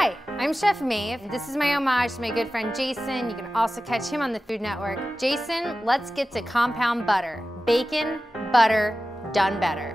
Hi, I'm Chef Maeve. This is my homage to my good friend Jason. You can also catch him on the Food Network. Jason, let's get to compound butter. Bacon, butter, done better.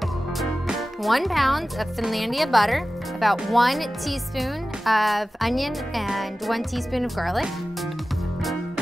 One pound of Finlandia butter, about one teaspoon of onion and one teaspoon of garlic,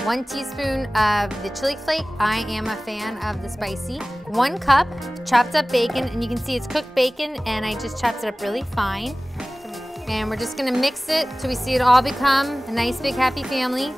one teaspoon of the chili flake. I am a fan of the spicy. One cup chopped up bacon, and you can see it's cooked bacon, and I just chopped it up really fine. And we're just gonna mix it till we see it all become a nice big happy family.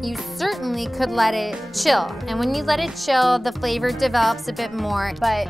You certainly could let it chill. And when you let it chill, the flavor develops a bit more, but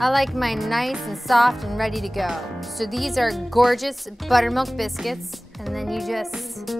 I like mine nice and soft and ready to go. So these are gorgeous buttermilk biscuits, and then you just,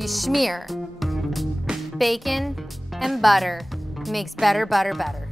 you smear bacon and butter makes better butter better.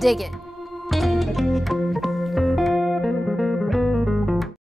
Dig it.